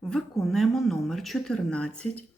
Виконуємо номер 14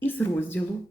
із розділу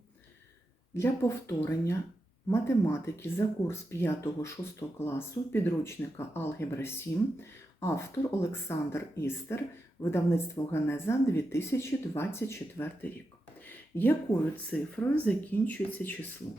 для повторення математики за курс 5-6 класу підручника Алгебра 7, автор Олександр Істер, видавництво Генеза 2024 рік. Якою цифрою закінчується число?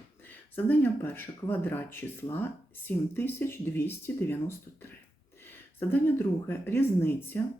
Завдання перше квадрат числа 7293. Завдання друге різниця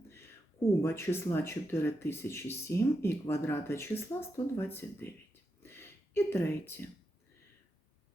куба числа 4007 і квадрата числа 129. І третє.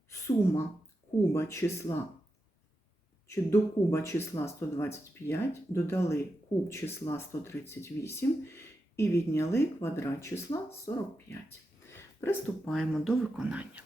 Сума куба числа чи до куба числа 125 додали куб числа 138 і відняли квадрат числа 45. Приступаємо до виконання.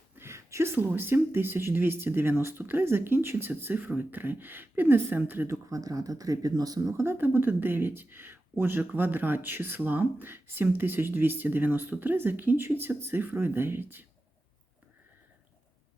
Число 7293 закінчиться цифрою 3. Піднесемо 3 до квадрата, 3 підносимо до квадрата, буде 9. Отже, квадрат числа 7293 закінчується цифрою 9.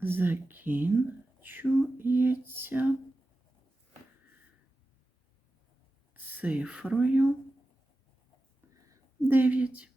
Закінчується цифрою 9.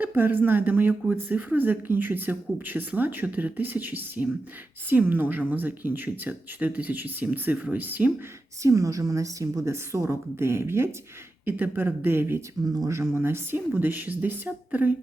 Тепер знайдемо, якою цифрою закінчується куб числа 4007. 7 множимо закінчується 4007 цифрою 7. 7 множимо на 7 буде 49. І тепер 9 множимо на 7 буде 63.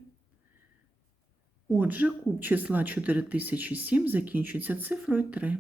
Отже, куб числа 4007 закінчується цифрою 3.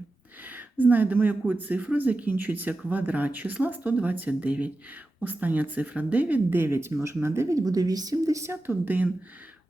Знайдемо, якою цифрою закінчується квадрат числа 129. Остання цифра 9. 9 множимо на 9 буде 81.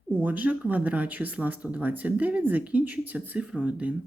Отже, квадрат числа 129 закінчується цифрою 1.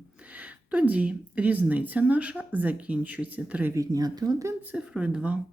Тоді різниця наша закінчується 3 відняти 1 цифрою 2.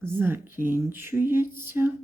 Закінчується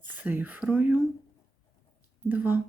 цифрою 2.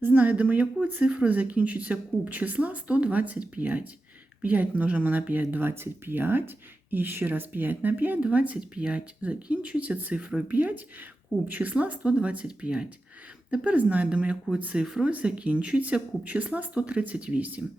Знайдемо, якою цифрою закінчиться куб числа 125. 5 множимо на 5 25. І ще раз 5 на 5 25. Закінчується цифрою 5 куб числа 125. Тепер знайдемо, якою цифрою закінчується куб числа 138.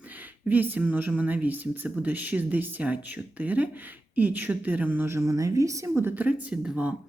8 множимо на 8 це буде 64. І 4 множимо на 8 буде 32.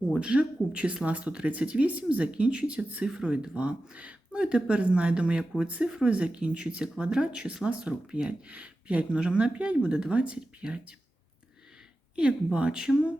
Отже, куб числа 138 закінчується цифрою 2. Ну і тепер знайдемо, якою цифрою закінчується квадрат числа 45. 5 множимо на 5 буде 25. І як бачимо,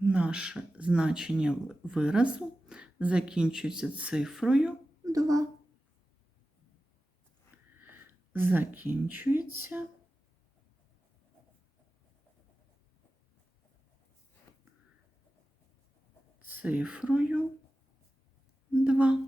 наше значення виразу закінчується цифрою 2. Закінчується цифрою 2.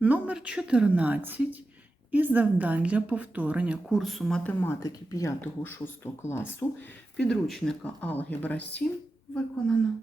Номер 14 із завдань для повторення курсу математики 5-6 класу підручника Алгебра 7 виконано.